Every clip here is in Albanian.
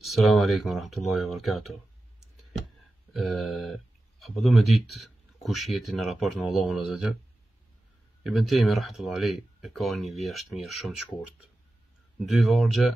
Selamu alejkum ve rahmatullahi wa barakatuh. A po do me ditë kush je ti në raport me Allahun azze ve xhel? Ibn Tejmije, rahmetullahi alejh, e ka një vjershë të mirë shumë të shkurt. Dy vargje,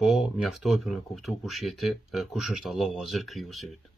po mjaftojnë për me kuptu kush je ti, e kush është Allahu azze ve xhel, Krijuesi yt.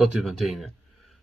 Thot Ibn Tejmije,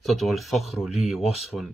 thot wal-fakru li wasfun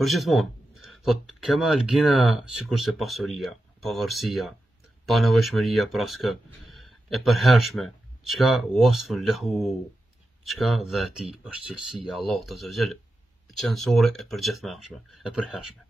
Për gjithmonë, thot kema al-gina, sikurse pasuria, pavarësia, panevojshmëria për askënd, e përhershme, çka wasfun lehu, çka dhati, është cilësi e Allahut azze ve xhel, qenësore e përgjithmonshme, e përhershme.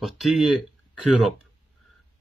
Po ti je ky rob,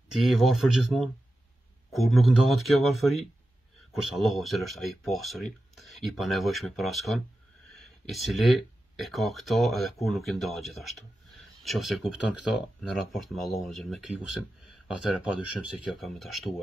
ti je i varfër gjithmonë, kurrë nuk ndahet kjo varfëri, Kurse Allahu Azza është ai i pasuri, i panevojshëm për askënd, i cili e ka këtë edhe kurrë nuk i ndahet gjithashtu. Qoftë se kupton këta në raport me Allahun dhe me Krijuesin, atëherë pa dyshim se kjo ka me të shtu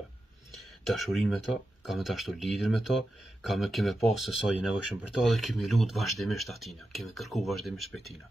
dashurinë me ta, ka me të shtu lidhjen me ta, ke me pa se sa i nevojshëm je për ta dhe ke me lut vazhdimisht atina, ke me kërku vazhdimisht prej tina.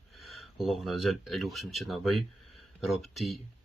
Allahun azze ve xhel e lusim që të na bëj rob të